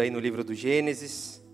aí no livro do Gênesis,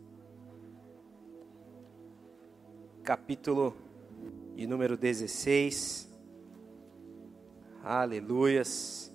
capítulo de número 16. Aleluias.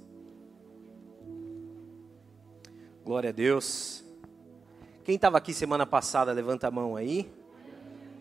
Glória a Deus. Quem estava aqui semana passada, levanta a mão aí.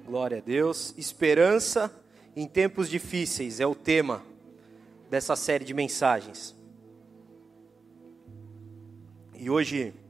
Glória a Deus. Esperança em tempos difíceis é o tema dessa série de mensagens. E hoje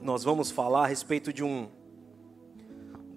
nós vamos falar a respeito de um,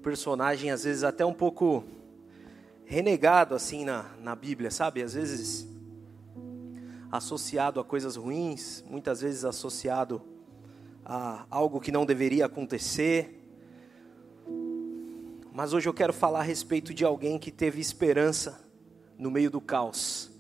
personagem, às vezes até um pouco renegado assim na, na Bíblia, sabe? Às vezes associado a coisas ruins, muitas vezes associado a algo que não deveria acontecer. Mas hoje eu quero falar a respeito de alguém que teve esperança no meio do caos.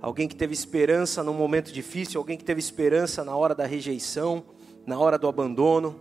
Alguém que teve esperança num momento difícil, alguém que teve esperança na hora da rejeição, na hora do abandono,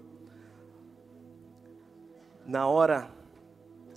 na hora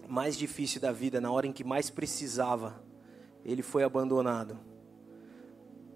mais difícil da vida, na hora em que mais precisava, ele foi abandonado.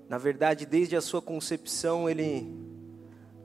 Na verdade, desde a sua concepção, ele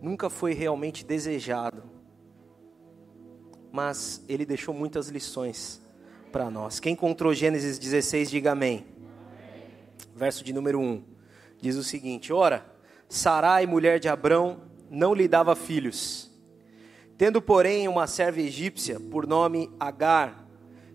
nunca foi realmente desejado. Mas ele deixou muitas lições para nós. Quem encontrou Gênesis 16, diga amém. amém. Verso de número 1 diz o seguinte: Ora, Sarai, mulher de Abrão, não lhe dava filhos. Tendo, porém, uma serva egípcia, por nome Agar,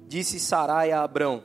disse Sarai a Abrão: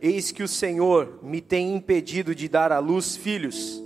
Eis que o Senhor me tem impedido de dar à luz filhos.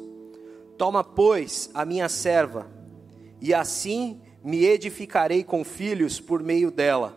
Toma, pois, a minha serva, e assim me edificarei com filhos por meio dela.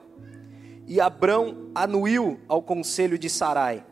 E Abrão anuiu ao conselho de Sarai.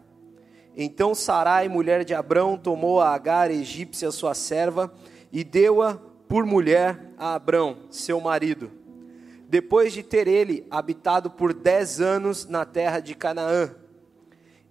Então Sarai, mulher de Abrão, tomou a Agar, egípcia, sua serva, e deu-a por mulher a Abrão, seu marido, depois de ter ele habitado por dez anos na terra de Canaã.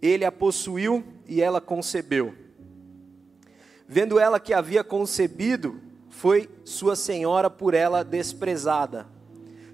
Ele a possuiu e ela concebeu. Vendo ela que havia concebido, foi sua senhora por ela desprezada.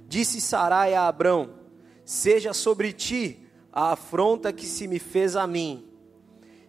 Disse Sarai a Abrão: Seja sobre ti a afronta que se me fez a mim.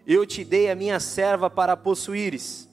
Eu te dei a minha serva para possuíres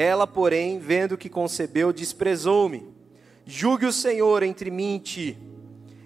ela, porém, vendo que concebeu, desprezou-me. Julgue o Senhor entre mim e ti.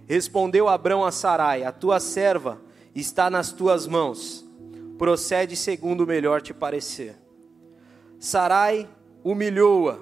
Respondeu Abrão a Sarai: A tua serva está nas tuas mãos. Procede segundo o melhor te parecer. Sarai humilhou-a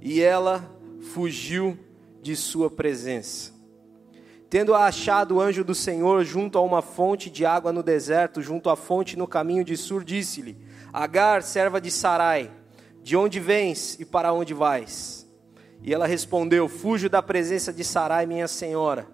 e ela fugiu de sua presença. Tendo achado o anjo do Senhor junto a uma fonte de água no deserto, junto à fonte no caminho de Sur, disse-lhe: Agar, serva de Sarai, de onde vens e para onde vais? E ela respondeu: Fujo da presença de Sarai, minha senhora.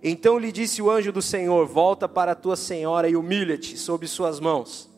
Então lhe disse o anjo do Senhor: Volta para a tua senhora e humilha-te sob suas mãos.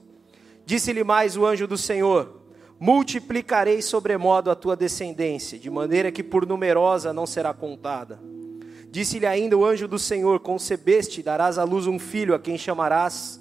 Disse-lhe mais o anjo do Senhor: Multiplicarei sobremodo a tua descendência, de maneira que por numerosa não será contada. Disse-lhe ainda o anjo do Senhor: Concebeste, darás à luz um filho, a quem chamarás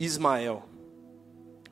Ismael,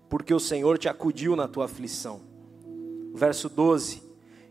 porque o Senhor te acudiu na tua aflição verso 12: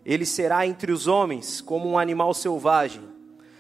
Ele será entre os homens como um animal selvagem,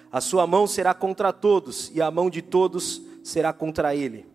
a sua mão será contra todos, e a mão de todos será contra ele,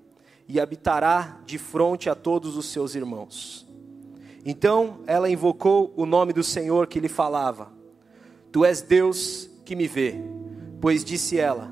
e habitará de frente a todos os seus irmãos. Então ela invocou o nome do Senhor que lhe falava: Tu és Deus que me vê. Pois disse ela: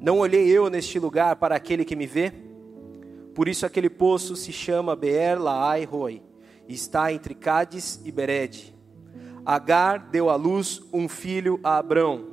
Não olhei eu neste lugar para aquele que me vê? Por isso aquele poço se chama Beer Laai Roi está entre Cádiz e Bered. Agar deu à luz um filho a Abrão,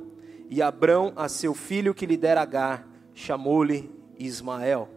e Abrão a seu filho que lhe dera Agar, chamou-lhe Ismael.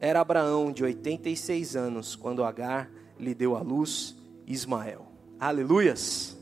Era Abraão de 86 anos quando Agar lhe deu à luz Ismael. Aleluias!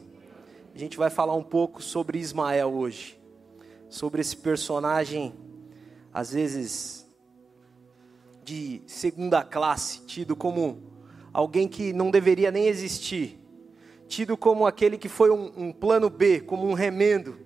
A gente vai falar um pouco sobre Ismael hoje, sobre esse personagem, às vezes de segunda classe, tido como alguém que não deveria nem existir, tido como aquele que foi um, um plano B, como um remendo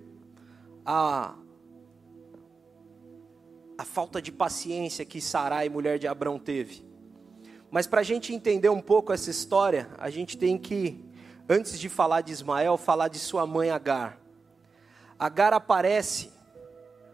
a falta de paciência que Sarai, mulher de Abrão, teve. Mas para a gente entender um pouco essa história, a gente tem que, antes de falar de Ismael, falar de sua mãe Agar. Agar aparece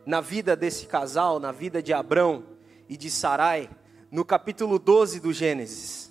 na vida desse casal, na vida de Abrão e de Sarai, no capítulo 12 do Gênesis.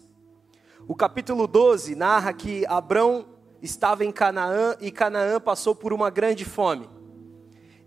O capítulo 12 narra que Abrão estava em Canaã e Canaã passou por uma grande fome.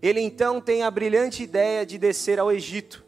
ele então tem a brilhante ideia de descer ao Egito.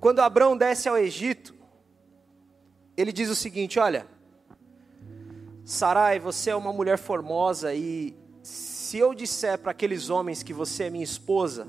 Quando Abraão desce ao Egito, ele diz o seguinte: Olha, Sarai, você é uma mulher formosa e se eu disser para aqueles homens que você é minha esposa,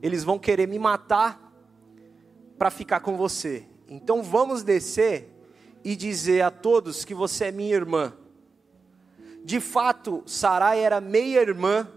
eles vão querer me matar para ficar com você. Então vamos descer e dizer a todos que você é minha irmã. De fato, Sarai era meia-irmã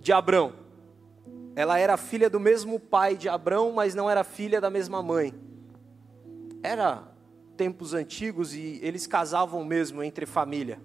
de Abrão. Ela era filha do mesmo pai de Abrão, mas não era filha da mesma mãe. Era tempos antigos e eles casavam mesmo entre família.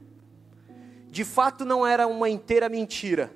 De fato, não era uma inteira mentira,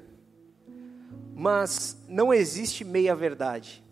mas não existe meia verdade.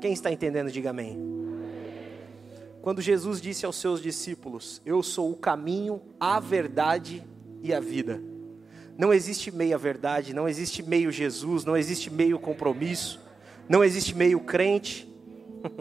Quem está entendendo, diga amém. Quando Jesus disse aos seus discípulos: Eu sou o caminho, a verdade e a vida. Não existe meia verdade, não existe meio Jesus, não existe meio compromisso, não existe meio crente,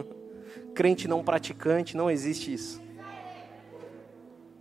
crente não praticante, não existe isso.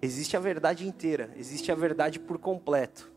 Existe a verdade inteira, existe a verdade por completo.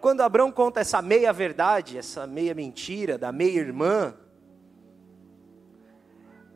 Quando Abraão conta essa meia verdade, essa meia mentira da meia irmã,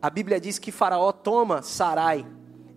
a Bíblia diz que Faraó toma Sarai.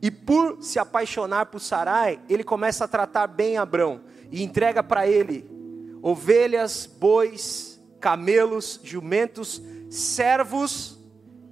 E por se apaixonar por Sarai, ele começa a tratar bem Abrão e entrega para ele ovelhas, bois, camelos, jumentos, servos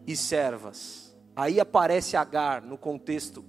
e servas. Aí aparece Agar no contexto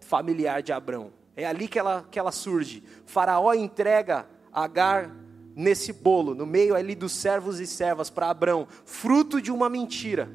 familiar de Abrão. É ali que ela, que ela surge. Faraó entrega Agar nesse bolo, no meio ali dos servos e servas para Abrão, fruto de uma mentira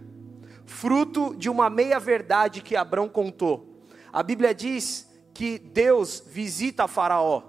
fruto de uma meia-verdade que Abrão contou. A Bíblia diz que Deus visita Faraó,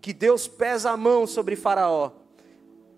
que Deus pesa a mão sobre Faraó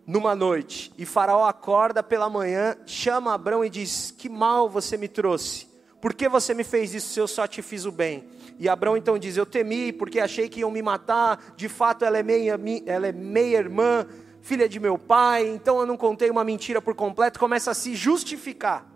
numa noite, e Faraó acorda pela manhã, chama Abrão e diz: Que mal você me trouxe, por que você me fez isso se eu só te fiz o bem? E Abrão então diz: Eu temi, porque achei que iam me matar, de fato ela é meia, ela é meia irmã filha de meu pai, então eu não contei uma mentira por completo, começa a se justificar.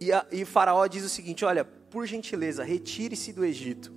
E, a, e Faraó diz o seguinte: olha, por gentileza, retire-se do Egito.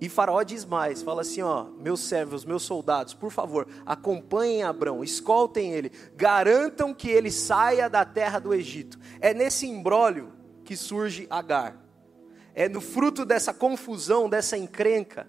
E Faraó diz mais, fala assim, ó, meus servos, meus soldados, por favor, acompanhem Abrão, escoltem ele, garantam que ele saia da terra do Egito. É nesse imbróglio que surge Agar. É no fruto dessa confusão, dessa encrenca,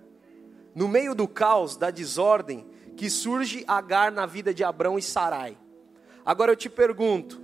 no meio do caos, da desordem, que surge Agar na vida de Abrão e Sarai. Agora eu te pergunto,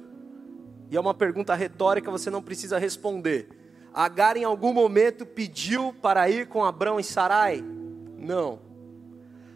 e é uma pergunta retórica, você não precisa responder. Agar em algum momento pediu para ir com Abrão e Sarai? Não.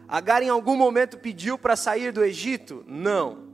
Agar em algum momento pediu para sair do Egito? Não.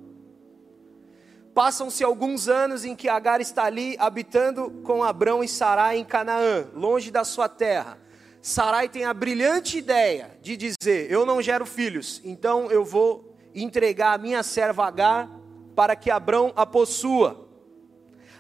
Passam-se alguns anos em que Agar está ali habitando com Abrão e Sarai em Canaã, longe da sua terra. Sarai tem a brilhante ideia de dizer: Eu não gero filhos, então eu vou entregar a minha serva Agar para que Abrão a possua.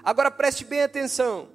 Agora preste bem atenção.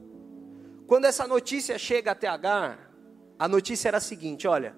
Quando essa notícia chega até Agar, a notícia era a seguinte: olha,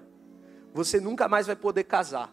você nunca mais vai poder casar.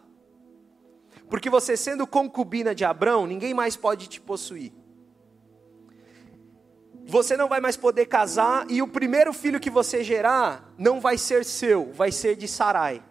Porque você sendo concubina de Abrão, ninguém mais pode te possuir você não vai mais poder casar e o primeiro filho que você gerar não vai ser seu, vai ser de Sarai.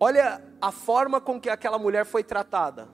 Olha a forma com que aquela mulher foi tratada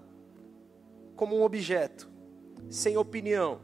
como um objeto, sem opinião,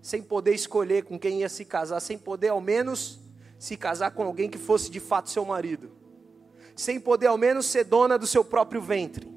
sem poder escolher com quem ia se casar, sem poder ao menos se casar com alguém que fosse de fato seu marido, sem poder ao menos ser dona do seu próprio ventre.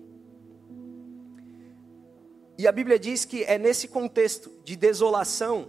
E a Bíblia diz que é nesse contexto de desolação,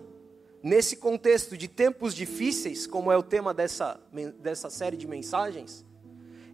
nesse contexto de tempos difíceis, como é o tema dessa, dessa série de mensagens,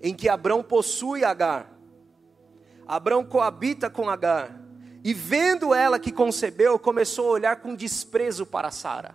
em que Abrão possui Agar, Abrão coabita com Agar, e vendo ela que concebeu, começou a olhar com desprezo para Sara.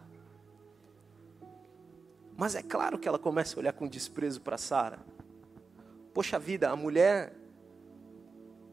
Mas é claro que ela começa a olhar com desprezo para Sara. Poxa vida, a mulher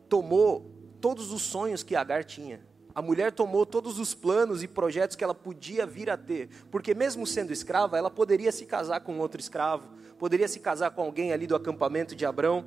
tomou todos os sonhos que Agar tinha. A mulher tomou todos os planos e projetos que ela podia vir a ter, porque mesmo sendo escrava, ela poderia se casar com outro escravo, poderia se casar com alguém ali do acampamento de Abrão.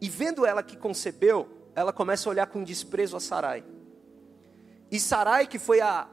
E vendo ela que concebeu, ela começa a olhar com desprezo a Sarai. E Sarai, que foi a,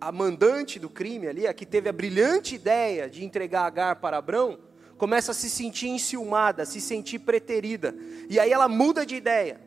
a mandante do crime ali, a que teve a brilhante ideia de entregar Agar para Abrão, começa a se sentir enciumada, se sentir preterida. E aí ela muda de ideia,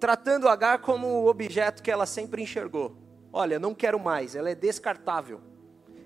tratando Agar como o objeto que ela sempre enxergou. Olha, não quero mais, ela é descartável.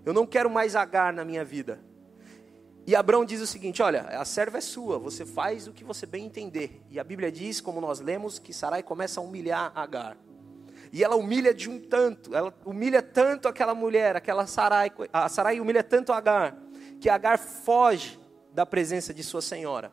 Eu não quero mais Agar na minha vida. E Abraão diz o seguinte: Olha, a serva é sua, você faz o que você bem entender. E a Bíblia diz, como nós lemos, que Sarai começa a humilhar Agar. E ela humilha de um tanto, ela humilha tanto aquela mulher, aquela Sarai, a Sarai humilha tanto Agar, que Agar foge da presença de sua senhora.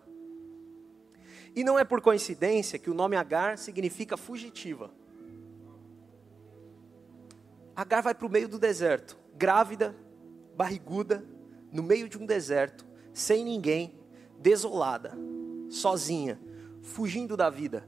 E não é por coincidência que o nome Agar significa fugitiva. Agar vai para o meio do deserto, grávida, barriguda, no meio de um deserto, sem ninguém, desolada, sozinha, fugindo da vida.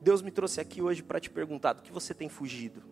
Deus me trouxe aqui hoje para te perguntar: do que você tem fugido?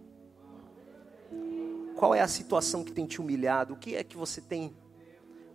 Qual é a situação que tem te humilhado? O que é que você tem?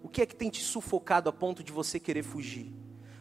O que é que tem te sufocado a ponto de você querer fugir?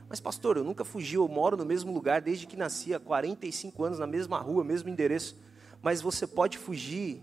Mas, pastor, eu nunca fugi, eu moro no mesmo lugar desde que nasci, há 45 anos, na mesma rua, mesmo endereço. Mas você pode fugir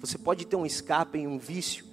você pode ter um escape em um vício,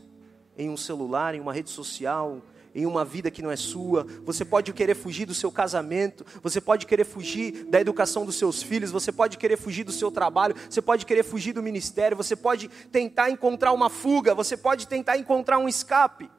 em um celular, em uma rede social, em uma vida que não é sua. Você pode querer fugir do seu casamento, você pode querer fugir da educação dos seus filhos, você pode querer fugir do seu trabalho, você pode querer fugir do ministério, você pode tentar encontrar uma fuga, você pode tentar encontrar um escape.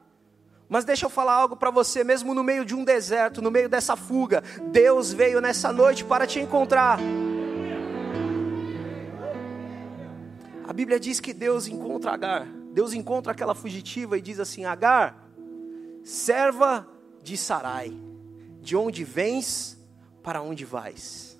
Mas deixa eu falar algo para você, mesmo no meio de um deserto, no meio dessa fuga, Deus veio nessa noite para te encontrar. A Bíblia diz que Deus encontra Agar. Deus encontra aquela fugitiva e diz assim: Agar, serva de Sarai, de onde vens, para onde vais?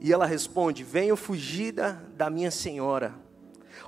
E ela responde: Venho fugida da minha senhora.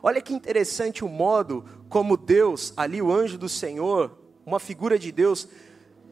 Olha que interessante o modo como Deus, ali o anjo do Senhor, uma figura de Deus,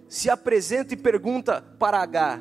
se apresenta e pergunta para Agar: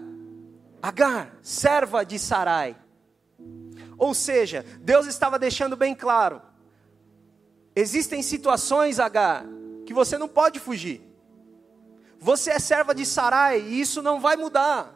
Agar, serva de Sarai, ou seja, Deus estava deixando bem claro: existem situações, H, que você não pode fugir. Você é serva de Sarai e isso não vai mudar.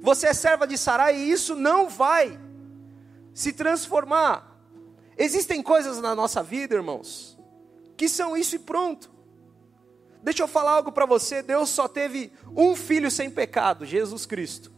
Você é serva de Sarai e isso não vai se transformar. Existem coisas na nossa vida, irmãos, que são isso e pronto. Deixa eu falar algo para você: Deus só teve um filho sem pecado, Jesus Cristo.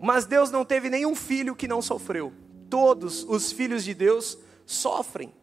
Mas Deus não teve nenhum filho que não sofreu todos os filhos de Deus sofrem.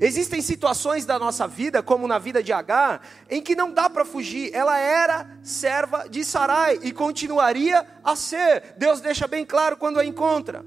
Existem situações da nossa vida, como na vida de Agar, em que não dá para fugir. Ela era serva de Sarai e continuaria a ser. Deus deixa bem claro quando a encontra.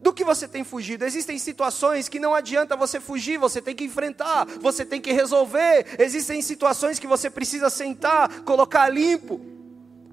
Do que você tem fugido? Existem situações que não adianta você fugir, você tem que enfrentar, você tem que resolver. Existem situações que você precisa sentar, colocar limpo.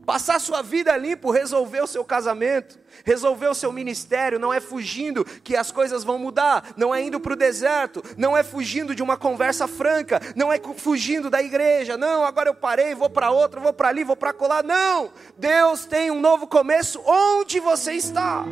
Passar sua vida limpo, resolver o seu casamento, resolver o seu ministério, não é fugindo que as coisas vão mudar, não é indo para o deserto, não é fugindo de uma conversa franca, não é fugindo da igreja, não, agora eu parei, vou para outra, vou para ali, vou para colar, não, Deus tem um novo começo onde você está.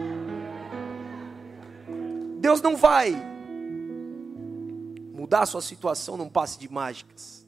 Deus não vai mudar a sua situação num passe de mágicas.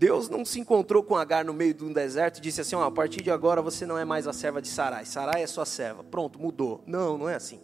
Deus não se encontrou com Agar no meio de um deserto e disse assim: oh, a partir de agora você não é mais a serva de Sarai, Sarai é sua serva. Pronto, mudou. Não, não é assim.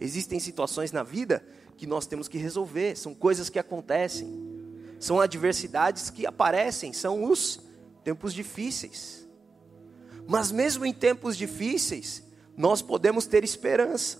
Existem situações na vida que nós temos que resolver, são coisas que acontecem, são adversidades que aparecem, são os tempos difíceis. Mas mesmo em tempos difíceis, nós podemos ter esperança.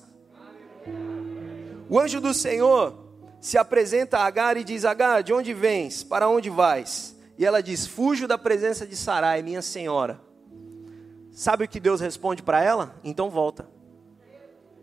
O anjo do Senhor se apresenta a Agar e diz: Agar, de onde vens? Para onde vais? E ela diz: Fujo da presença de Sarai, minha senhora. Sabe o que Deus responde para ela? Então volta.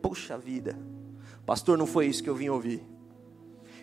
Puxa vida, pastor, não foi isso que eu vim ouvir.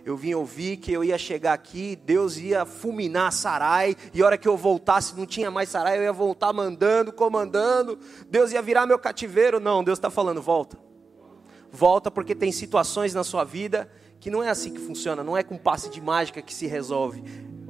Eu vim ouvir que eu ia chegar aqui, Deus ia fulminar Sarai, e a hora que eu voltasse não tinha mais Sarai, eu ia voltar mandando, comandando, Deus ia virar meu cativeiro. Não, Deus está falando: volta. Volta, porque tem situações na sua vida que não é assim que funciona, não é com passe de mágica que se resolve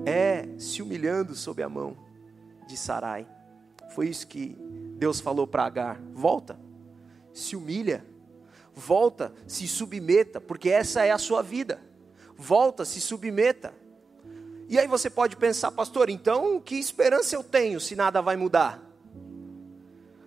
é se humilhando sob a mão de Sarai. Foi isso que Deus falou para Agar: volta, se humilha, volta, se submeta, porque essa é a sua vida. Volta, se submeta. E aí você pode pensar, pastor, então que esperança eu tenho se nada vai mudar?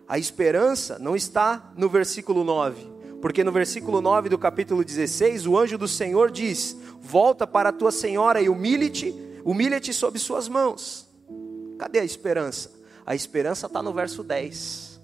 A esperança não está no versículo 9. Porque no versículo 9 do capítulo 16, o anjo do Senhor diz: Volta para a tua senhora e humilhe-te, humilha-te sob suas mãos. Cadê a esperança? A esperança está no verso 10.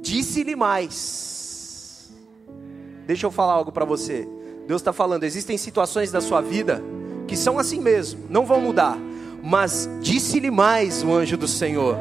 Disse-lhe mais. Deixa eu falar algo para você. Deus está falando: existem situações da sua vida que são assim mesmo, não vão mudar. Mas disse-lhe mais o anjo do Senhor.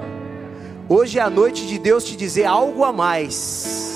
Hoje é a noite de Deus te dizer algo a mais.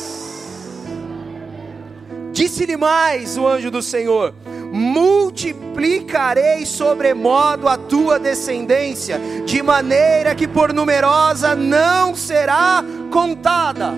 Disse-lhe mais o anjo do Senhor: multiplicarei sobremodo a tua descendência, de maneira que por numerosa não será contada.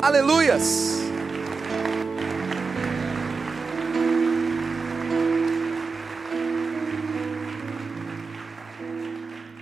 Aleluias.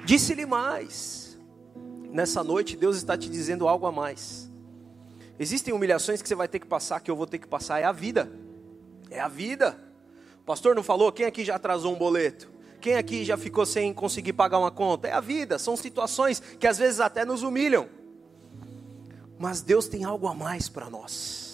Disse-lhe mais. Nessa noite, Deus está te dizendo algo a mais. Existem humilhações que você vai ter que passar, que eu vou ter que passar, é a vida. É a vida. O pastor não falou? Quem aqui já atrasou um boleto? Quem aqui já ficou sem conseguir pagar uma conta? É a vida, são situações que às vezes até nos humilham. Mas Deus tem algo a mais para nós.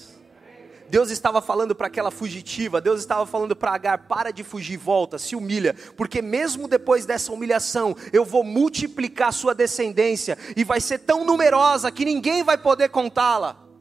Deus estava falando para aquela fugitiva, Deus estava falando para Agar: para de fugir, volta, se humilha, porque mesmo depois dessa humilhação, eu vou multiplicar sua descendência, e vai ser tão numerosa que ninguém vai poder contá-la.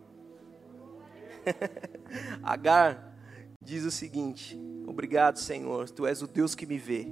Agar diz o seguinte: Obrigado, Senhor, tu és o Deus que me vê.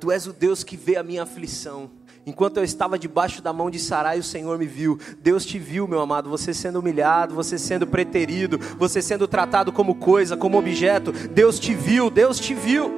Tu és o Deus que vê a minha aflição. Enquanto eu estava debaixo da mão de Sarai, o Senhor me viu. Deus te viu, meu amado, você sendo humilhado, você sendo preterido, você sendo tratado como coisa, como objeto. Deus te viu, Deus te viu.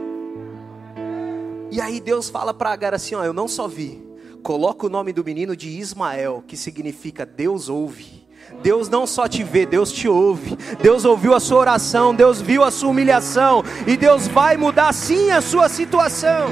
E aí Deus fala para Agar assim: ó, eu não só vi, coloca o nome do menino de Ismael, que significa Deus ouve. Deus não só te vê, Deus te ouve. Deus ouviu a sua oração, Deus viu a sua humilhação e Deus vai mudar sim a sua situação.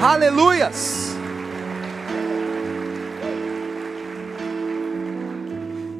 Aleluias.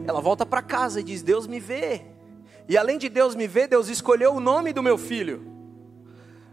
Ela volta para casa e diz: Deus me vê. E além de Deus me ver, Deus escolheu o nome do meu filho.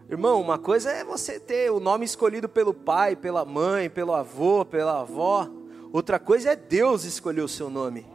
Irmão, uma coisa é você ter o nome escolhido pelo pai, pela mãe, pelo avô, pela avó. Outra coisa é Deus escolher o seu nome.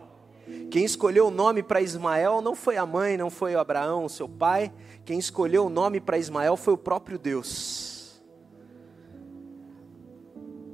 Quem escolheu o nome para Ismael não foi a mãe, não foi o Abraão, seu pai. Quem escolheu o nome para Ismael foi o próprio Deus.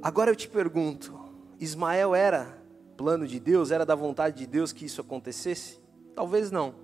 Agora eu te pergunto: Ismael era plano de Deus? Era da vontade de Deus que isso acontecesse? Talvez não.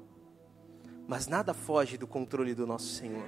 Mas nada foge do controle do nosso Senhor.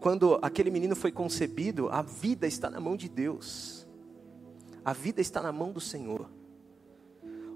Quando aquele menino foi concebido, a vida está na mão de Deus. A vida está na mão do Senhor.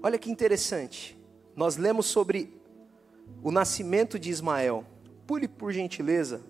Olha que interessante. Nós lemos sobre o nascimento de Ismael. Pule, por gentileza,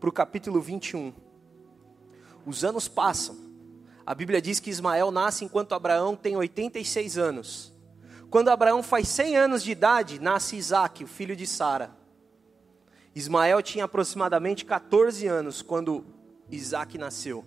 para o capítulo 21. Os anos passam. A Bíblia diz que Ismael nasce enquanto Abraão tem 86 anos. Quando Abraão faz 100 anos de idade, nasce Isaac, o filho de Sara. Ismael tinha aproximadamente 14 anos quando Isaac nasceu.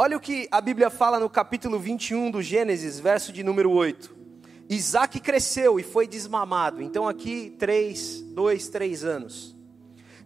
Olha o que a Bíblia fala no capítulo 21 do Gênesis, verso de número 8. Isaac cresceu e foi desmamado. Então, aqui, três, dois, três anos.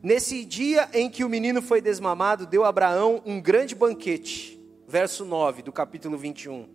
Nesse dia em que o menino foi desmamado, deu Abraão um grande banquete. Verso 9 do capítulo 21.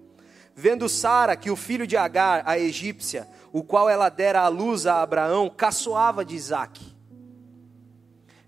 Vendo Sara que o filho de Agar, a egípcia, o qual ela dera à luz a Abraão, caçoava de Isaac.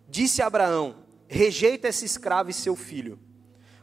Disse Abraão: Rejeita esse escravo e seu filho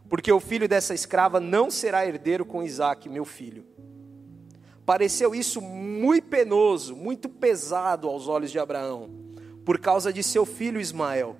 porque o filho dessa escrava não será herdeiro com Isaac, meu filho. Pareceu isso muito penoso, muito pesado aos olhos de Abraão, por causa de seu filho Ismael.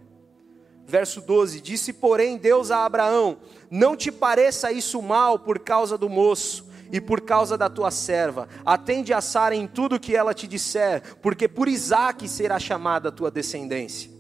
Verso 12: Disse, porém, Deus a Abraão: Não te pareça isso mal por causa do moço e por causa da tua serva. Atende a Sara em tudo que ela te disser, porque por Isaque será chamada a tua descendência.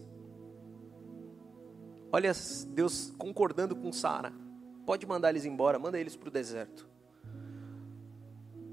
Olha Deus concordando com Sara. Pode mandar eles embora, manda eles para o deserto.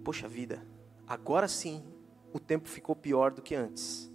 Poxa vida, agora sim o tempo ficou pior do que antes.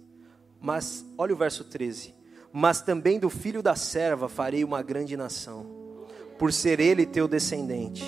Mas olha o verso 13: Mas também do filho da serva farei uma grande nação, por ser ele teu descendente.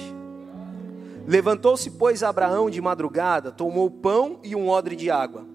Levantou-se, pois, Abraão de madrugada, tomou pão e um odre de água,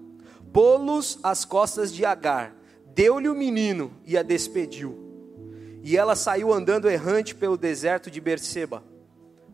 pô-los às costas de Agar, deu-lhe o menino e a despediu. E ela saiu andando errante pelo deserto de Berseba.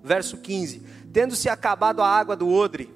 Verso 15: Tendo-se acabado a água do odre,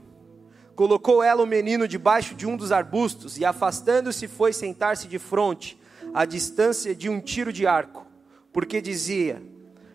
colocou ela o menino debaixo de um dos arbustos e, afastando-se, foi sentar-se de frente, à distância de um tiro de arco, porque dizia: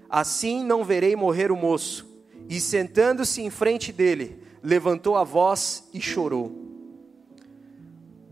Assim não verei morrer o moço. E sentando-se em frente dele, levantou a voz e chorou.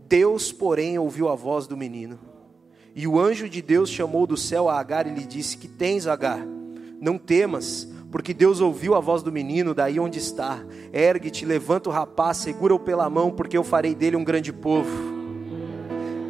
Deus, porém, ouviu a voz do menino. E o anjo de Deus chamou do céu a Agar e lhe disse: Que tens, Agar? Não temas, porque Deus ouviu a voz do menino daí onde está. Ergue-te, levanta o rapaz, segura-o pela mão, porque eu farei dele um grande povo.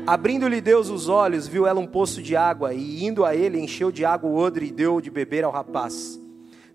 Abrindo-lhe Deus os olhos, viu ela um poço de água, e indo a ele, encheu de água o odre e deu de beber ao rapaz.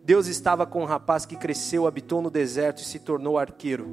Deus estava com o rapaz que cresceu, habitou no deserto e se tornou arqueiro.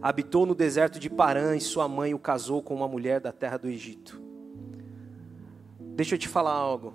Habitou no deserto de Parã e sua mãe o casou com uma mulher da terra do Egito. Deixa eu te falar algo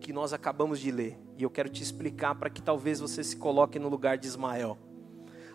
que nós acabamos de ler. E eu quero te explicar para que talvez você se coloque no lugar de Ismael.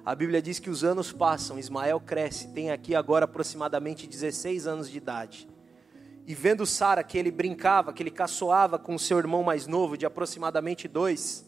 A Bíblia diz que os anos passam, Ismael cresce, tem aqui agora aproximadamente 16 anos de idade. E vendo Sara que ele brincava, que ele caçoava com seu irmão mais novo, de aproximadamente dois,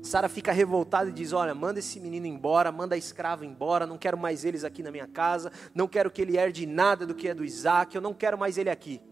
Sara fica revoltada e diz: Olha, manda esse menino embora, manda a escrava embora, não quero mais eles aqui na minha casa, não quero que ele herde nada do que é do Isaac, eu não quero mais ele aqui.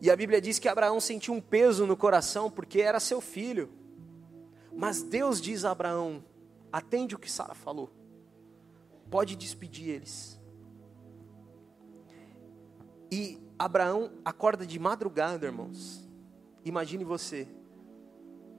E a Bíblia diz que Abraão sentiu um peso no coração porque era seu filho. Mas Deus diz a Abraão: atende o que Sara falou, pode despedir eles. E Abraão acorda de madrugada, irmãos. Imagine você,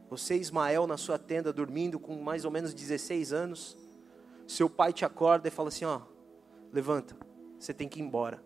você Ismael na sua tenda dormindo com mais ou menos 16 anos. Seu pai te acorda e fala assim: ó, levanta, você tem que ir embora.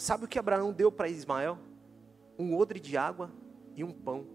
Sabe o que Abraão deu para Ismael? Um odre de água e um pão.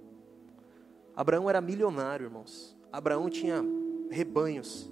Abraão era milionário, irmãos. Abraão tinha rebanhos.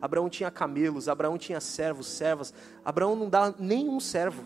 Abraão tinha camelos. Abraão tinha servos, servas. Abraão não dá nenhum servo.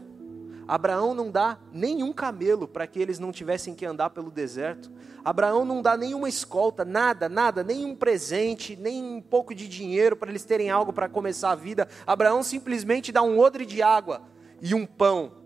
Abraão não dá nenhum camelo para que eles não tivessem que andar pelo deserto. Abraão não dá nenhuma escolta, nada, nada, nenhum presente, nem um pouco de dinheiro para eles terem algo para começar a vida. Abraão simplesmente dá um odre de água e um pão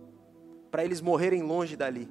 para eles morrerem longe dali.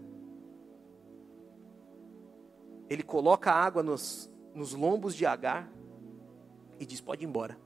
Ele coloca a água nos, nos lombos de Agar e diz: Pode ir embora.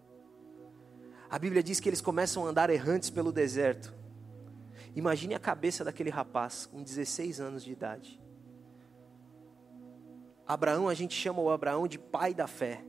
A Bíblia diz que eles começam a andar errantes pelo deserto. Imagine a cabeça daquele rapaz com 16 anos de idade. Abraão, a gente chama o Abraão de pai da fé.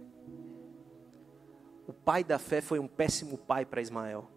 O pai da fé foi um péssimo pai para Ismael.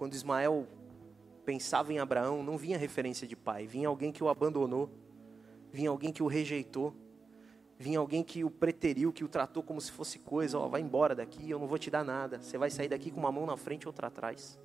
Quando Ismael pensava em Abraão, não vinha referência de pai, vinha alguém que o abandonou, vinha alguém que o rejeitou, vinha alguém que o preteriu, que o tratou como se fosse coisa, ó, vai embora daqui, eu não vou te dar nada. Você vai sair daqui com uma mão na frente e outra atrás.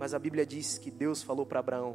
Mas a Bíblia diz que Deus falou para Abraão: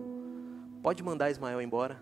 pode mandar Ismael embora,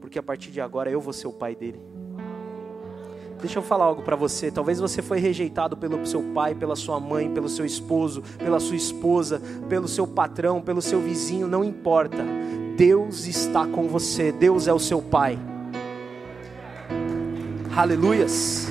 porque a partir de agora eu vou ser o pai dele. Deixa eu falar algo para você. Talvez você foi rejeitado pelo seu pai, pela sua mãe, pelo seu esposo, pela sua esposa, pelo seu patrão, pelo seu vizinho, não importa. Deus está com você. Deus é o seu pai. Aleluias.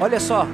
Olha só.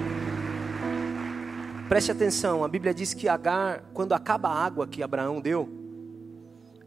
Preste atenção, a Bíblia diz que Agar, quando acaba a água que Abraão deu,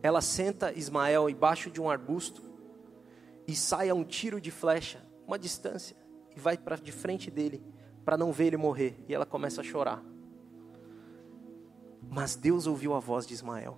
ela senta Ismael embaixo de um arbusto e sai a um tiro de flecha, uma distância, e vai para de frente dele para não ver ele morrer. E ela começa a chorar. Mas Deus ouviu a voz de Ismael.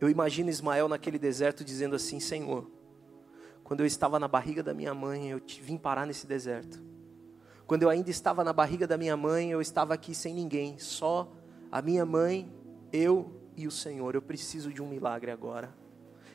Eu imagino Ismael naquele deserto dizendo assim: Senhor, quando eu estava na barriga da minha mãe, eu vim parar nesse deserto. Quando eu ainda estava na barriga da minha mãe, eu estava aqui sem ninguém, só a minha mãe, eu e o Senhor. Eu preciso de um milagre agora.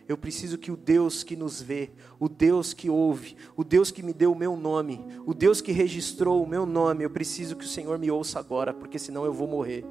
Eu preciso que o Deus que nos vê, o Deus que ouve, o Deus que me deu o meu nome, o Deus que registrou o meu nome, eu preciso que o Senhor me ouça agora, porque senão eu vou morrer.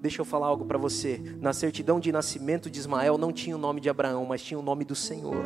Deixa eu falar algo para você. Na certidão de nascimento de Ismael não tinha o nome de Abraão, mas tinha o nome do Senhor.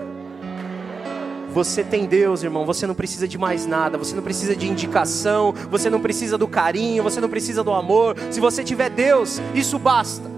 Você tem Deus, irmão. Você não precisa de mais nada. Você não precisa de indicação. Você não precisa do carinho. Você não precisa do amor. Se você tiver Deus, isso basta.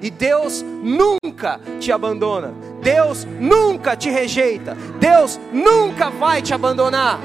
E Deus nunca te abandona. Deus nunca te rejeita. Deus nunca vai te abandonar.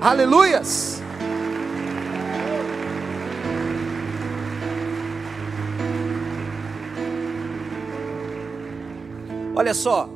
Aleluias! Olha só,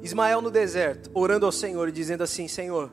Ismael no deserto, orando ao Senhor e dizendo assim: Senhor,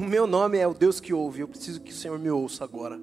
o meu nome é o Deus que ouve, eu preciso que o Senhor me ouça agora.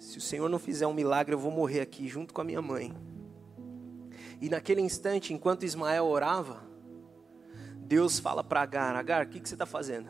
Se o Senhor não fizer um milagre, eu vou morrer aqui junto com a minha mãe. E naquele instante, enquanto Ismael orava, Deus fala para Agar: Agar, o que, que você está fazendo?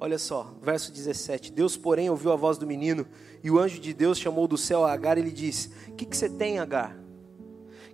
Olha só, verso 17: Deus, porém, ouviu a voz do menino, e o anjo de Deus chamou do céu a Agar e lhe disse: O que, que você tem, Agar?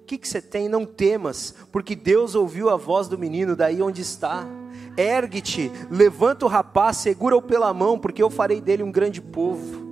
O que, que você tem? Não temas, porque Deus ouviu a voz do menino daí onde está. Ergue-te, levanta o rapaz, segura-o pela mão, porque eu farei dele um grande povo.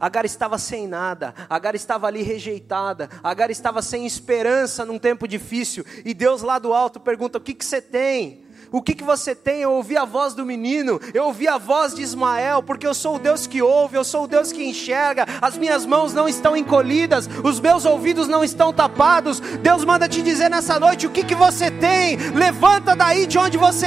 Agar estava sem nada, Agar estava ali rejeitada, Agar estava sem esperança num tempo difícil, e Deus lá do alto pergunta: O que, que você tem? O que, que você tem? Eu ouvi a voz do menino, eu ouvi a voz de Ismael, porque eu sou o Deus que ouve, eu sou o Deus que enxerga, as minhas mãos não estão encolhidas, os meus ouvidos não estão tapados. Deus manda te dizer nessa noite: o que, que você tem? Levanta daí de onde você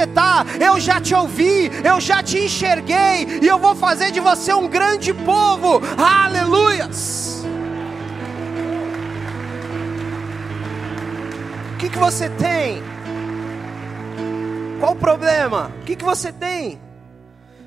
está. Eu já te ouvi, eu já te enxerguei, e eu vou fazer de você um grande povo. Aleluias! O que, que você tem? Qual o problema? O que, que você tem?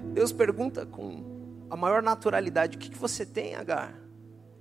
Deus pergunta com a maior naturalidade: O que, que você tem, Agar?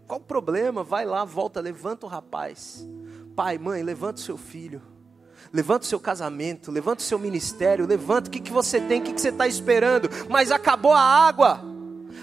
Qual o problema? Vai lá, volta, levanta o rapaz. Pai, mãe, levanta o seu filho. Levanta o seu casamento, levanta o seu ministério, levanta o que, que você tem, o que, que você está esperando. Mas acabou a água,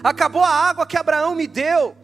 acabou a água que Abraão me deu.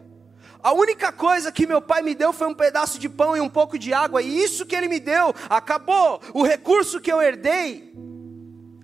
A única coisa que meu pai me deu foi um pedaço de pão e um pouco de água, e isso que ele me deu, acabou. O recurso que eu herdei,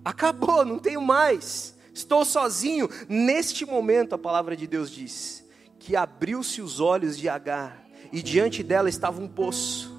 acabou, não tenho mais, estou sozinho. Neste momento, a palavra de Deus diz que abriu-se os olhos de Agar e diante dela estava um poço.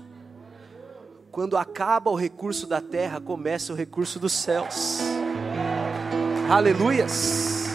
Quando acaba o recurso da terra, começa o recurso dos céus. Aleluias.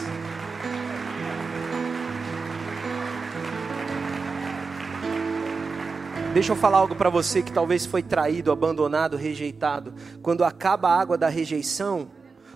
Deixa eu falar algo para você que talvez foi traído, abandonado, rejeitado. Quando acaba a água da rejeição,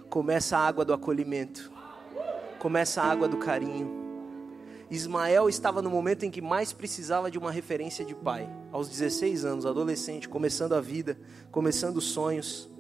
começa a água do acolhimento, começa a água do carinho. Ismael estava no momento em que mais precisava de uma referência de pai, aos 16 anos, adolescente, começando a vida, começando os sonhos.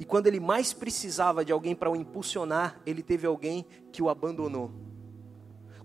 E quando ele mais precisava de alguém para o impulsionar, ele teve alguém que o abandonou.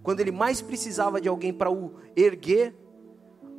Quando ele mais precisava de alguém para o erguer,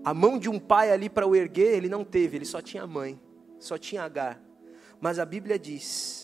a mão de um pai ali para o erguer, ele não teve, ele só tinha mãe, só tinha Agar. Mas a Bíblia diz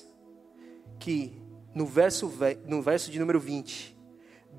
que no verso, no verso de número 20,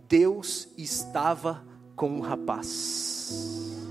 Deus estava com um rapaz.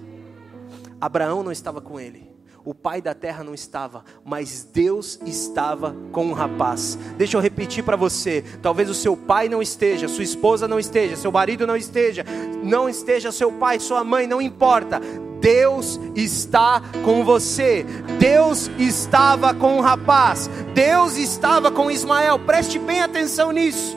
Abraão não estava com ele. O pai da terra não estava, mas Deus estava com um rapaz. Deixa eu repetir para você: talvez o seu pai não esteja, sua esposa não esteja, seu marido não esteja, não esteja seu pai, sua mãe, não importa. Deus está com você. Deus estava com o rapaz. Deus estava com Ismael. Preste bem atenção nisso.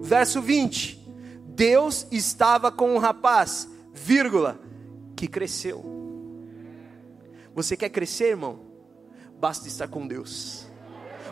Verso 20. Deus estava com o rapaz, vírgula, que cresceu. Você quer crescer, irmão? Basta estar com Deus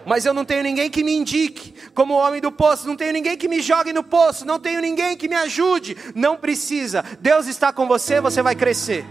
mas eu não tenho ninguém que me indique, como o homem do poço, não tenho ninguém que me jogue no poço, não tenho ninguém que me ajude. Não precisa, Deus está com você, você vai crescer,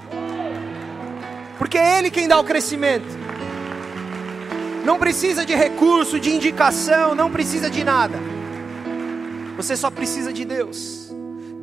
porque é Ele quem dá o crescimento. Não precisa de recurso, de indicação, não precisa de nada. Você só precisa de Deus.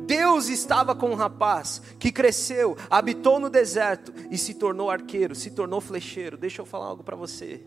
Deus estava com um rapaz que cresceu, habitou no deserto e se tornou arqueiro, se tornou flecheiro. Deixa eu falar algo para você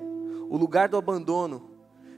o lugar do abandono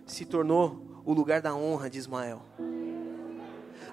se tornou o lugar da honra de Ismael.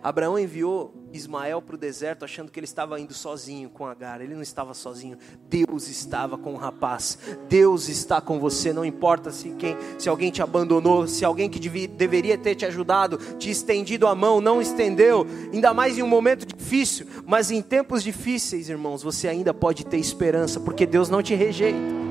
Abraão enviou Ismael para o deserto achando que ele estava indo sozinho com Agar. Ele não estava sozinho. Deus estava com o rapaz. Deus está com você. Não importa se quem, se alguém te abandonou, se alguém que devia, deveria ter te ajudado, te estendido a mão, não estendeu. Ainda mais em um momento difícil. Mas em tempos difíceis, irmãos, você ainda pode ter esperança, porque Deus não te rejeita.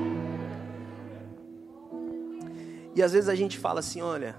E às vezes a gente fala assim: olha,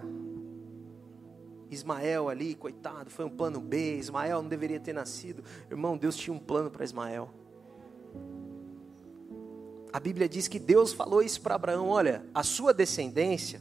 Ismael ali, coitado, foi um plano B, Ismael não deveria ter nascido. Irmão, Deus tinha um plano para Ismael. A Bíblia diz que Deus falou isso para Abraão: olha, a sua descendência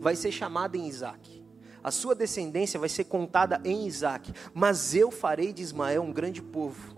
vai ser chamada em Isaac. A sua descendência vai ser contada em Isaac. Mas eu farei de Ismael um grande povo.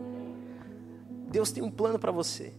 Deus tem um plano para você.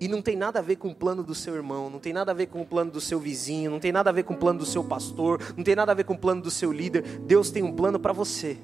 E não tem nada a ver com o plano do seu irmão, não tem nada a ver com o plano do seu vizinho, não tem nada a ver com o plano do seu pastor, não tem nada a ver com o plano do seu líder. Deus tem um plano para você.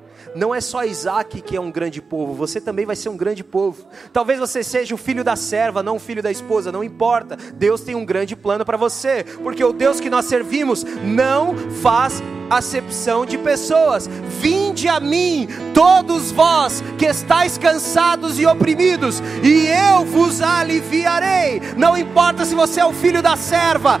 Não é só Isaac que é um grande povo, você também vai ser um grande povo. Talvez você seja o filho da serva, não o filho da esposa, não importa. Deus tem um grande plano para você, porque o Deus que nós servimos não faz acepção de pessoas. Vinde a mim, todos vós que estáis cansados e oprimidos, e eu vos aliviarei. Não importa se você é o filho da serva,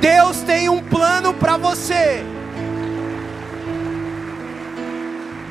Deus tem um plano para você.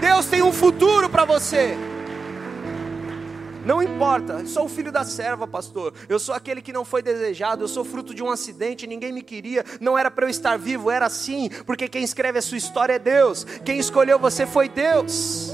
Deus tem um futuro para você. Não importa, sou o filho da serva, pastor. Eu sou aquele que não foi desejado, eu sou fruto de um acidente, ninguém me queria, não era para eu estar vivo, era assim, porque quem escreve a sua história é Deus. Quem escolheu você foi Deus.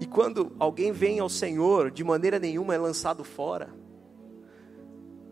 E quando alguém vem ao Senhor, de maneira nenhuma é lançado fora.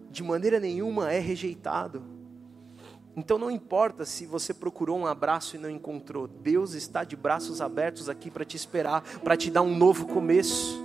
De maneira nenhuma é rejeitado. Então não importa se você procurou um abraço e não encontrou, Deus está de braços abertos aqui para te esperar, para te dar um novo começo.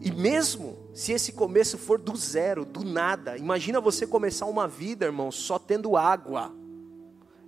E mesmo se esse começo for do zero, do nada, imagina você começar uma vida, irmão, só tendo água.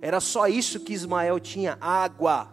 Era só isso que Ismael tinha: água.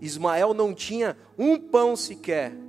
Ismael não tinha um pão sequer.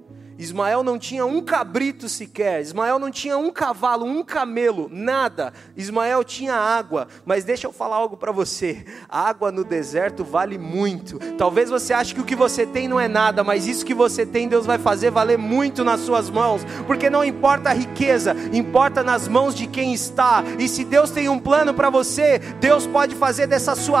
Ismael não tinha um cabrito sequer, Ismael não tinha um cavalo, um camelo, nada. Ismael tinha água, mas deixa eu falar algo para você: água no deserto vale muito. Talvez você ache que o que você tem não é nada, mas isso que você tem, Deus vai fazer valer muito nas suas mãos, porque não importa a riqueza, importa nas mãos de quem está. E se Deus tem um plano para você, Deus pode fazer dessa sua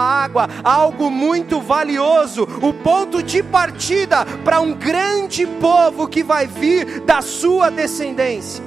água algo muito valioso, o ponto de partida para um grande povo que vai vir da sua descendência.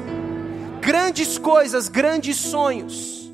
Grandes coisas, grandes sonhos.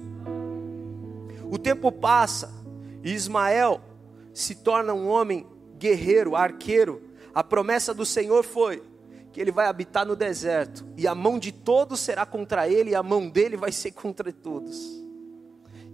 O tempo passa e Ismael se torna um homem guerreiro, arqueiro. A promessa do Senhor foi que ele vai habitar no deserto e a mão de todos será contra ele e a mão dele vai ser contra todos.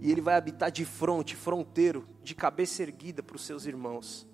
E ele vai habitar de fronte, fronteiro, de cabeça erguida para os seus irmãos.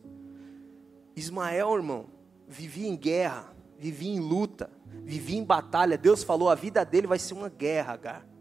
Ismael, irmão, vivia em guerra vivia em luta, vivia em batalha. Deus falou: a vida dele vai ser uma guerra, cara.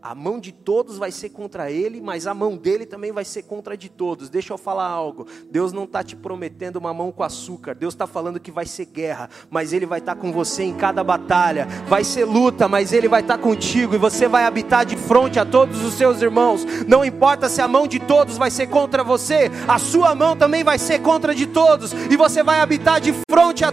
A mão de todos vai ser contra ele, mas a mão dele também vai ser contra de todos. Deixa eu falar algo. Deus não está te prometendo uma mão com açúcar. Deus está falando que vai ser guerra, mas Ele vai estar tá com você em cada batalha. Vai ser luta, mas Ele vai estar tá contigo e você vai habitar de frente a todos os seus irmãos. Não importa se a mão de todos vai ser contra você, a sua mão também vai ser contra de todos e você vai habitar de frente a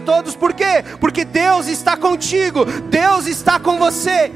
todos. Por quê? Porque Deus está contigo. Deus está com você.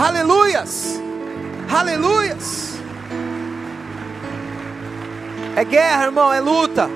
Aleluias! Aleluias! É guerra, irmão, é luta.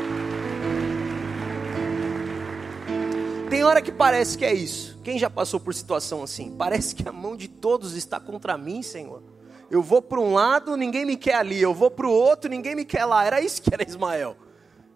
Tem hora que parece que é isso. Quem já passou por situação assim? Parece que a mão de todos está contra mim, Senhor. Eu vou para um lado, ninguém me quer ali. Eu vou para o outro, ninguém me quer lá. Era isso que era Ismael.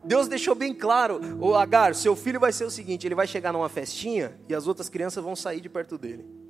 Deus deixou bem claro, o Agar, seu filho vai ser o seguinte: ele vai chegar numa festinha e as outras crianças vão sair de perto dele.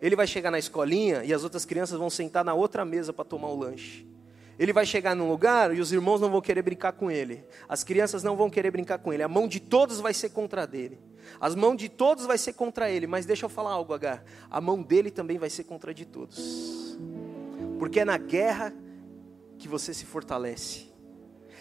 Ele vai chegar na escolinha e as outras crianças vão sentar na outra mesa para tomar o lanche. Ele vai chegar num lugar e os irmãos não vão querer brincar com ele. As crianças não vão querer brincar com ele. A mão de todos vai ser contra dele. As mãos de todos vai ser contra ele. Mas deixa eu falar algo, H. A mão dele também vai ser contra de todos. Porque é na guerra que você se fortalece.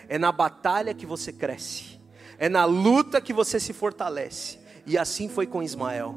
É na batalha que você cresce. É na luta que você se fortalece. E assim foi com Ismael.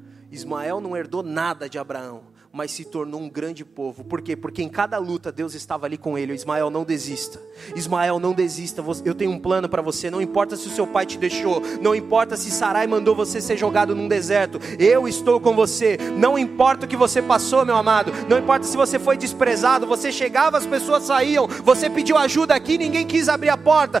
Ismael não herdou nada de Abraão, mas se tornou um grande povo. Por quê? Porque em cada luta Deus estava ali com ele. Ismael, não desista. Ismael, não desista. Eu tenho um plano para você. Não importa se o seu pai te deixou. Não importa se Sarai mandou você ser jogado num deserto. Eu estou com você. Não importa o que você passou, meu amado. Não importa se você foi desprezado. Você chegava, as pessoas saíam. Você pediu ajuda aqui, ninguém quis abrir a porta.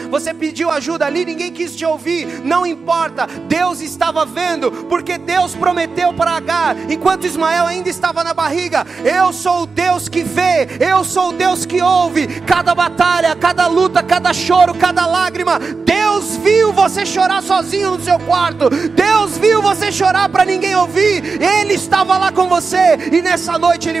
Você pediu ajuda ali, ninguém quis te ouvir. Não importa. Deus estava vendo, porque Deus prometeu para Agar, enquanto Ismael ainda estava na barriga. Eu sou o Deus que vê, eu sou o Deus que ouve cada batalha, cada luta, cada choro, cada lágrima. Deus viu você chorar sozinho no seu quarto. Deus viu você chorar para ninguém ouvir. Ele estava lá com você e nessa noite ele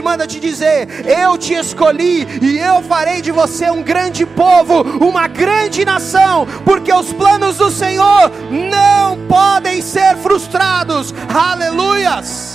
manda te dizer: "Eu te escolhi e eu farei de você um grande povo, uma grande nação, porque os planos do Senhor não podem ser frustrados." Aleluias!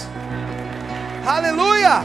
Aleluia!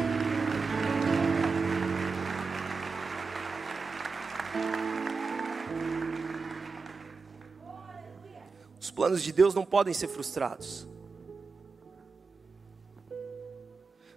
Os planos de Deus não podem ser frustrados.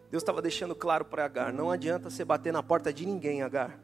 Deus estava deixando claro para Agar: não adianta você bater na porta de ninguém, Agar.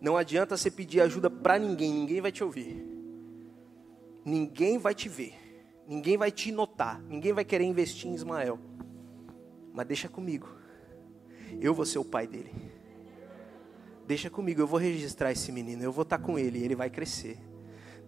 Não adianta você pedir ajuda para ninguém, ninguém vai te ouvir. Ninguém vai te ver. Ninguém vai te notar. Ninguém vai querer investir em Ismael. Mas deixa comigo. Eu vou ser o pai dele. Deixa comigo, eu vou registrar esse menino. Eu vou estar com ele, ele vai crescer.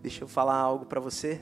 Deixa eu falar algo para você.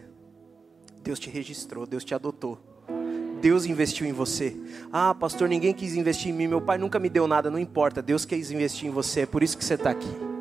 Deus te registrou, Deus te adotou. Deus investiu em você. Ah, pastor, ninguém quis investir em mim. Meu pai nunca me deu nada, não importa. Deus quis investir em você, é por isso que você está aqui.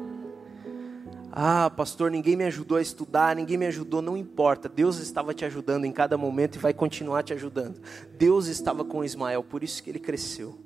Ah, pastor, ninguém me ajudou a estudar, ninguém me ajudou, não importa. Deus estava te ajudando em cada momento e vai continuar te ajudando. Deus estava com Ismael, por isso que ele cresceu.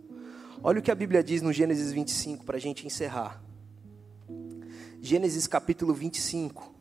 Olha o que a Bíblia diz no Gênesis 25 para a gente encerrar. Gênesis capítulo 25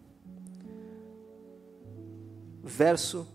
verso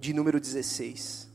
de número 16.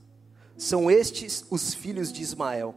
São estes os filhos de Ismael,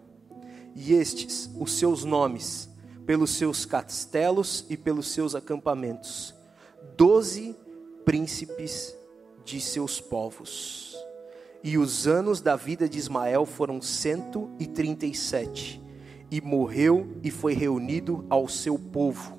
e estes os seus nomes, pelos seus castelos e pelos seus acampamentos, doze príncipes de seus povos. E os anos da vida de Ismael foram cento e trinta e sete, e morreu e foi reunido ao seu povo.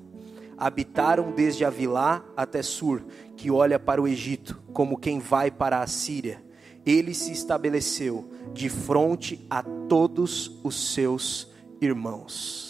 Habitaram desde Avilá até Sur, que olha para o Egito como quem vai para a Síria. Ele se estabeleceu de frente a todos os seus irmãos.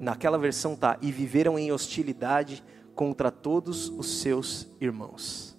Naquela versão tá, e viveram em hostilidade contra todos os seus irmãos.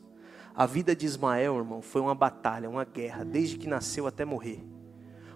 A vida de Ismael, irmão, foi uma batalha, uma guerra, desde que nasceu até morrer.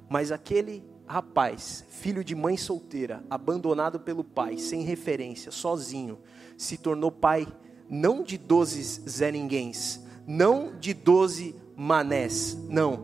Mas aquele rapaz, filho de mãe solteira, abandonado pelo pai, sem referência, sozinho, se tornou pai não de doze Zé Ninguéms, não de doze manés, não.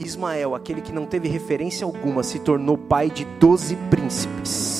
Ismael, aquele que não teve referência alguma, se tornou pai de doze príncipes.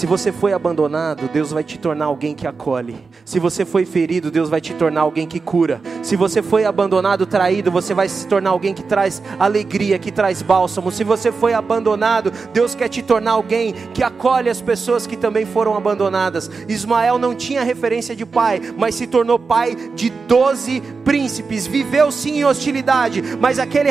Se você foi abandonado, Deus vai te tornar alguém que acolhe. Se você foi ferido, Deus vai te tornar alguém que cura. Se você foi abandonado, traído, você vai se tornar alguém que traz alegria, que traz bálsamo. Se você foi abandonado, Deus quer te tornar alguém que acolhe as pessoas que também foram abandonadas. Ismael não tinha referência de pai, mas se tornou pai de doze príncipes. Viveu sim em hostilidade, mas aquele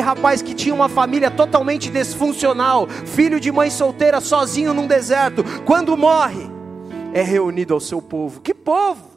rapaz que tinha uma família totalmente desfuncional, filho de mãe solteira, sozinho num deserto, quando morre, é reunido ao seu povo. Que povo?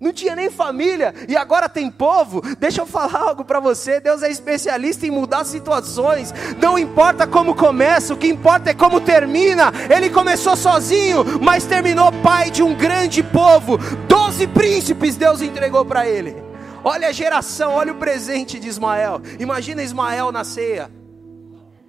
Não tinha nem família e agora tem povo. Deixa eu falar algo para você. Deus é especialista em mudar situações. Não importa como começa, o que importa é como termina. Ele começou sozinho, mas terminou pai de um grande povo. Doze príncipes Deus entregou para ele. Olha a geração, olha o presente de Ismael. Imagina Ismael na ceia.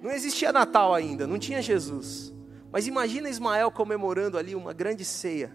Não existia Natal ainda, não tinha Jesus. Mas imagina Ismael comemorando ali uma grande ceia,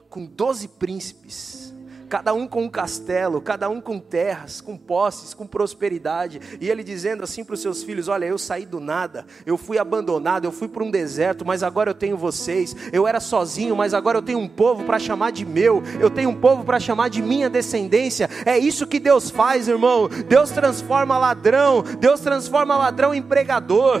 com doze príncipes cada um com um castelo, cada um com terras, com posses, com prosperidade, e ele dizendo assim para os seus filhos: Olha, eu saí do nada, eu fui abandonado, eu fui para um deserto, mas agora eu tenho vocês, eu era sozinho, mas agora eu tenho um povo para chamar de meu, eu tenho um povo para chamar de minha descendência. É isso que Deus faz, irmão. Deus transforma ladrão, Deus transforma ladrão em pregador,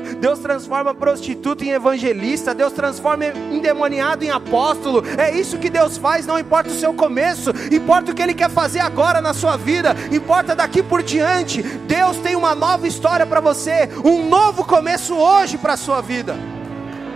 Deus transforma prostituta em evangelista, Deus transforma endemoniado em apóstolo. É isso que Deus faz, não importa o seu começo, importa importa o que Ele quer fazer agora na sua vida, importa daqui por diante. Deus tem uma nova história para você, um novo começo hoje para a sua vida.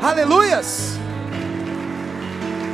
Aleluias!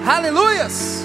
Aleluias!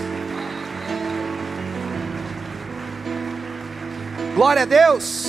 Glória a Deus!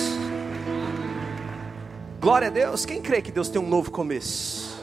Glória a Deus! Quem crê que Deus tem um novo começo?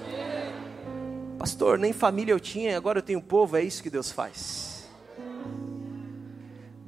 Pastor, nem família eu tinha, agora eu tenho povo, é isso que Deus faz.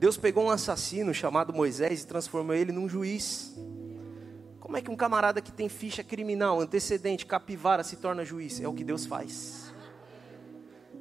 Deus pegou um assassino chamado Moisés e transformou ele num juiz. Como é que um camarada que tem ficha criminal, antecedente, capivara se torna juiz? É o que Deus faz.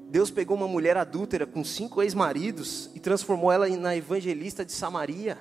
Deus pegou uma mulher adúltera com cinco ex-maridos e transformou ela na evangelista de Samaria.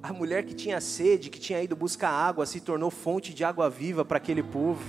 A mulher que tinha sede, que tinha ido buscar água, se tornou fonte de água viva para aquele povo.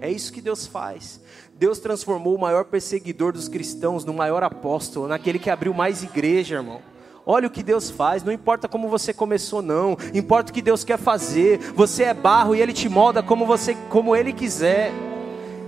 É isso que Deus faz. Deus transformou o maior perseguidor dos cristãos no maior apóstolo, naquele que abriu mais igreja, irmão. Olha o que Deus faz, não importa como você começou não, importa o que Deus quer fazer. Você é barro e ele te molda como você como ele quiser.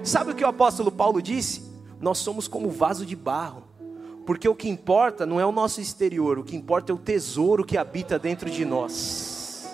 Sabe o que o apóstolo Paulo disse? Nós somos como vaso de barro. Porque o que importa não é o nosso exterior, o que importa é o tesouro que habita dentro de nós.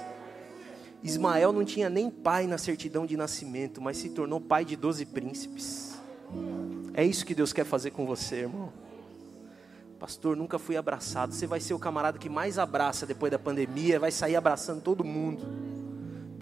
Ismael não tinha nem pai na certidão de nascimento, mas se tornou pai de doze príncipes. É isso que Deus quer fazer com você, irmão. Pastor, nunca fui abraçado. Você vai ser o camarada que mais abraça depois da pandemia, vai sair abraçando todo mundo.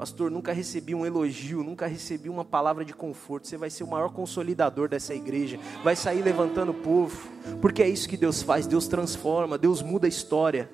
Pastor, nunca recebi um elogio, nunca recebi uma palavra de conforto. Você vai ser o maior consolidador dessa igreja, vai sair levantando o povo, porque é isso que Deus faz. Deus transforma, Deus muda a história,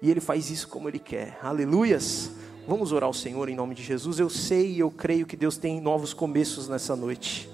e Ele faz isso como Ele quer. Aleluias. Vamos orar ao Senhor em nome de Jesus. Eu sei e eu creio que Deus tem novos começos nessa noite.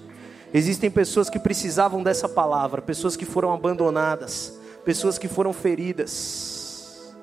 Existem pessoas que precisavam dessa palavra, pessoas que foram abandonadas, pessoas que foram feridas.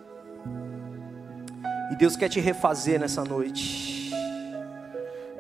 E Deus quer te refazer nessa noite.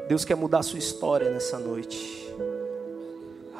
Deus quer mudar a sua história nessa noite.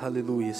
Aleluia.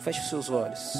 Feche os seus olhos.